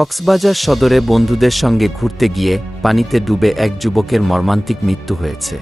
কক্সবাজার সদরে বন্ধুদের সঙ্গে ঘুরতে গিয়ে পানিতে ডুবে এক যুবকের মর্মান্তিক মৃত্যু হয়েছে।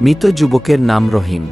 মৃত যুবকের নাম রহিম।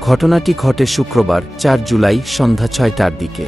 ঘটনাটি ঘটে শুক্রবার, চার জুলাই, সন্ধ্যা ছয়টার দিকে।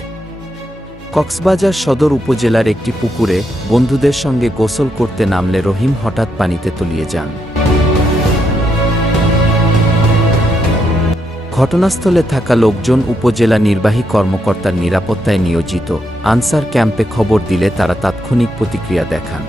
কক্সবাজার সদর উপজেলার একটি পুকুরে বন্ধুদের সঙ্গে গোসল করতে নামলে রহিম হঠাৎ পানিতে তলিয়ে যান। ঘটনাস্থলে থাকা লোকজন উপজেলা নির্বাহী কর্মকর্তার নিরাপত্তায় নিয়োজিত। আনসার ক্যাম্পে খবর দিলে তারা তাৎক্ষণিক প্রতিক্রিয়া দেখান।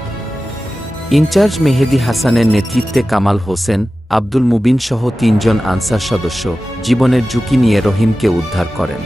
ইনচার্জ মেহেদি হাসানের নেতৃত্বে কামাল হোসেন, আব্দুল মুবিন সহ তিনজন আনসার সদস্য জীবনের ঝুঁকি নিয়ে রহিমকে উদ্ধার করেন।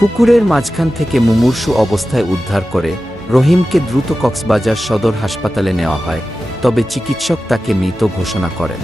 পুকুরের মাঝখান থেকে মুমূর্ষু অবস্থায় উদ্ধার করে রহিমকে দ্রুত কক্সবাজার সদর হাসপাতালে নেওয়া হয়। তবে চিকিৎসক তাকে মৃত ঘোষণা করেন।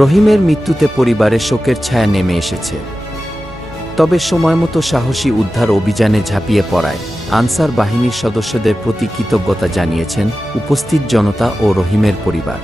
রহিমের মৃত্যুতে পরিবারে শোকের ছায়া নেমে এসেছে। তবে সময়মতো সাহসী উদ্ধার অভিযানে ঝাঁপিয়ে পড়ায়। আনসার বাহিনীর সদস্যদের প্রতি কৃতজ্ঞতা জানিয়েছেন উপস্থিত জনতা ও রহিমের পরিবার।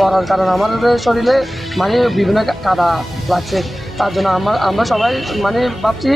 পড়ার কারণ আমাদের শরীরে মানে বিভিন্ন কাদা লাগছে। তার জন্য আমরা আমরা সবাই মানে ভাবছি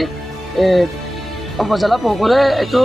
উপজেলা পুকুরে একটু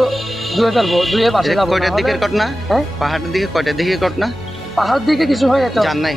কয়টার দিকের ঘটনা? হ্যাঁ? পাহাড়ের দিকে কয়টার দিকের ঘটনা? পাহাড় দিকে কিছু হয়ে জান নাই।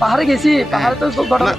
পাহাড়ে গেছি পাহাড়ে তো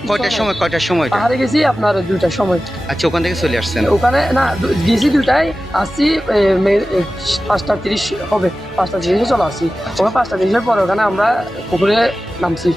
কয়টার সময় কয়টার সময় পাহাড়ে গেছি আপনার দুইটার সময়। আচ্ছা ওখান থেকে চলে আসছেন। ওখানে না দু- গেছি দুটাই আসছি এ, মে- এ, পাঁচটা তিরিশ হবে পাঁচটা তিরিশে চলে আসছি। ওখানে পাঁচটা তিরিশের পরে ওখানে আমরা পুকুরে নামছি।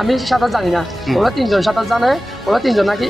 আমি সাঁতার জানি না। ওরা তিনজন সাঁতার জানে ওরা তিনজন নাকি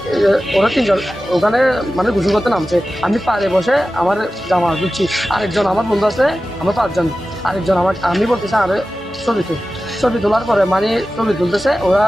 ওরা তিনজন ওখানে মানে গোসল করতে নামছে। আমি পারে বসে আমার জামা ধুচ্ছি। আরেকজন আমার বন্ধু আছে আমার পাঁচজন আরেকজন আমার আমি বলতেছি আরে ছবি তুল। ছবি তোলার পরে মানে ছবি তুলতেছে ওরা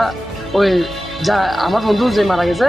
ওই যা আমার বন্ধু যে মারা গেছে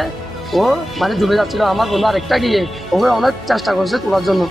ও মানে ডুবে যাচ্ছিল। আমার বন্ধু আরেকটা গিয়ে ওকে অনেক চেষ্টা করছে তোলার জন্য।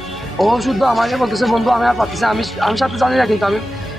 ও শুদ্ধ আমাকে বলতেছে বন্ধু আমি আর পারতেছি আমি আমি সাথে জানি না কিন্তু আমি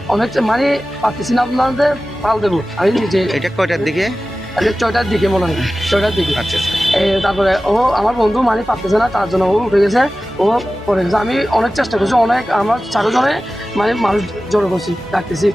অনেক মানে পারতেছি না আপনাদের পাল দেবো। আমি নিজে এটা কয়টার দিকে? আরে ছয়টার দিকে মনে হয়। ছয়টার দিকে। আচ্ছা আচ্ছা। তারপরে ও আমার বন্ধু মানে পারতেছে না তার জন্য ও উঠে গেছে ও পড়ে গেছে। আমি অনেক চেষ্টা করছি অনেক আমার চারজনে মানে মানুষ জড়ো করছি ডাকতেছি।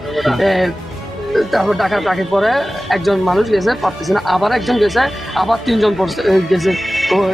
তারপর ডাকার ডাকে পরে একজন মানুষ গেছে পারতেছে না। আবার একজন গেছে আবার তিনজন পড়ছে গেছে।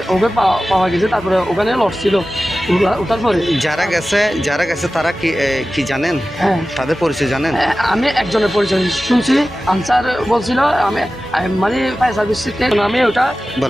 ওকে পাওয়া- পাওয়া গেছে তারপরে ওখানে লড়ছিল। ওঠার পরে? যারা গেছে যারা গেছে তারা কি কি জানেন? হ্যাঁ। তাদের পরিচয় জানেন? আমি একজনের পরিচয় শুনছি আনসার বলছিল আমি মানে ফায়ার সার্ভিস আমি ওটা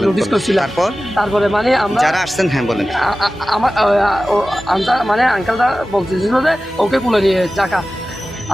নোটিস। করছিলাম। তারপর? তারপরে মানে আমরা যারা আসছেন হ্যাঁ বলেন। আমার আনসার মানে আঙ্কালটা বলতেছিল যে ওকে তুলে নিয়ে জাকা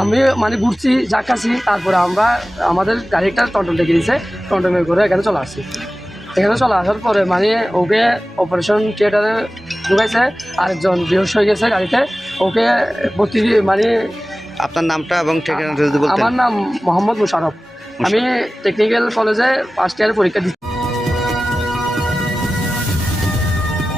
আমি মানে ঘুরছি জাকাছি তারপরে আমরা আমাদের গাড়িটা টন্টন ডেকে দিয়েছে টন্টনে করে এখানে চলে আসছি। এখানে চলে আসার পরে মানে ওকে অপারেশন থিয়েটারে ঢুকাইছে আরেকজন বেহস হয়ে গেছে গাড়িতে। ওকে ভর্তি মানে আপনার নামটা এবং ঠিকানাটা যদি বলতেন। আমার নাম মোহাম্মদ মুশারফ। আমি টেকনিক্যাল কলেজে ফার্স্ট ইয়ারে পরীক্ষা দিচ্ছি।